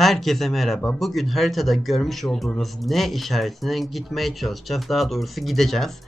Herkese merhaba. Bugün haritada görmüş olduğunuz N işaretine gitmeye çalışacağız. Daha doğrusu gideceğiz.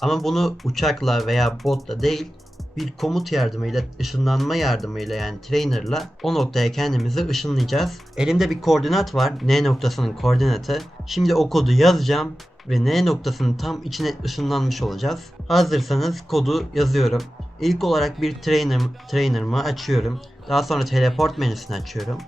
Ama bunu uçakla veya botla değil, bir komut yardımıyla, ışınlanma yardımıyla yani trainerla o noktaya kendimizi ışınlayacağız. Elimde bir koordinat var. N noktasının koordinatı. Şimdi o kodu yazacağım ve N noktasının tam içine ışınlanmış olacağız. Hazırsanız kodu yazıyorum. İlk olarak bir trainer, trainer'ımı açıyorum. Daha sonra teleport menüsünü açıyorum.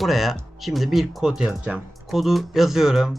Buraya şimdi bir kod yazacağım. Kodu yazıyorum.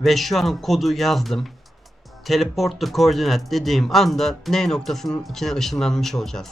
Ve şu an kodu yazdım. Teleport to coordinate dediğim anda N noktasının içine ışınlanmış olacağız.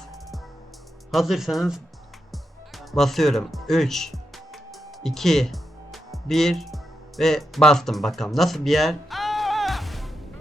Hazırsanız basıyorum. 3 2 1 ve bastım bakalım nasıl bir yer.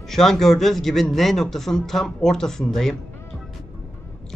Şu an gördüğünüz gibi N noktasının tam ortasındayım.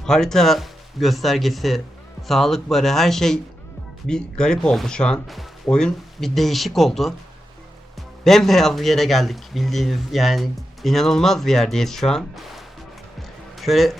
Harita göstergesi, sağlık barı her şey bir garip oldu şu an. Oyun bir değişik oldu. Bembeyaz bir yere geldik bildiğiniz yani inanılmaz bir yerdeyiz şu an. Şöyle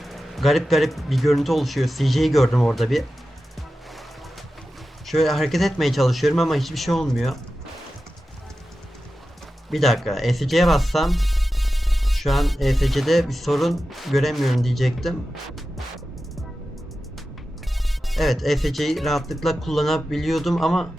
garip garip bir görüntü oluşuyor. CJ'yi gördüm orada bir. Şöyle hareket etmeye çalışıyorum ama hiçbir şey olmuyor. Bir dakika ESC'ye bassam şu an ESC'de bir sorun göremiyorum diyecektim. Evet ESC'yi rahatlıkla kullanabiliyordum ama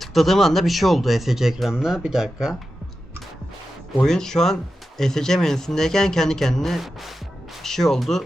tıkladığım anda bir şey oldu ESC ekranına. Bir dakika. Oyun şu an ESC menüsündeyken kendi kendine bir şey oldu.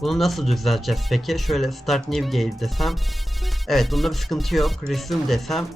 Bunu nasıl düzelteceğiz peki? Şöyle start new game desem. Evet bunda bir sıkıntı yok. Resume desem.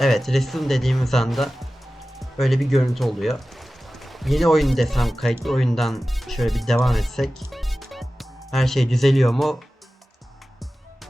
Evet resume dediğimiz anda böyle bir görüntü oluyor. Yeni oyun desem kayıtlı oyundan şöyle bir devam etsek. Her şey düzeliyor mu?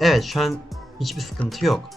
Evet şu an hiçbir sıkıntı yok.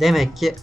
Demek ki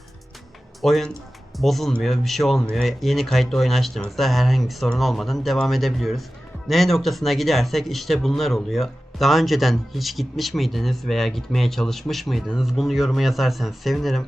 oyun bozulmuyor, bir şey olmuyor. Yeni kayıtlı oyun açtığımızda herhangi bir sorun olmadan devam edebiliyoruz. N noktasına gidersek işte bunlar oluyor. Daha önceden hiç gitmiş miydiniz veya gitmeye çalışmış mıydınız? Bunu yoruma yazarsanız sevinirim.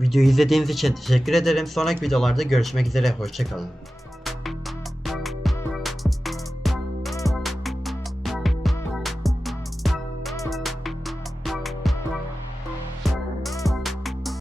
Videoyu izlediğiniz için teşekkür ederim. Sonraki videolarda görüşmek üzere. Hoşçakalın.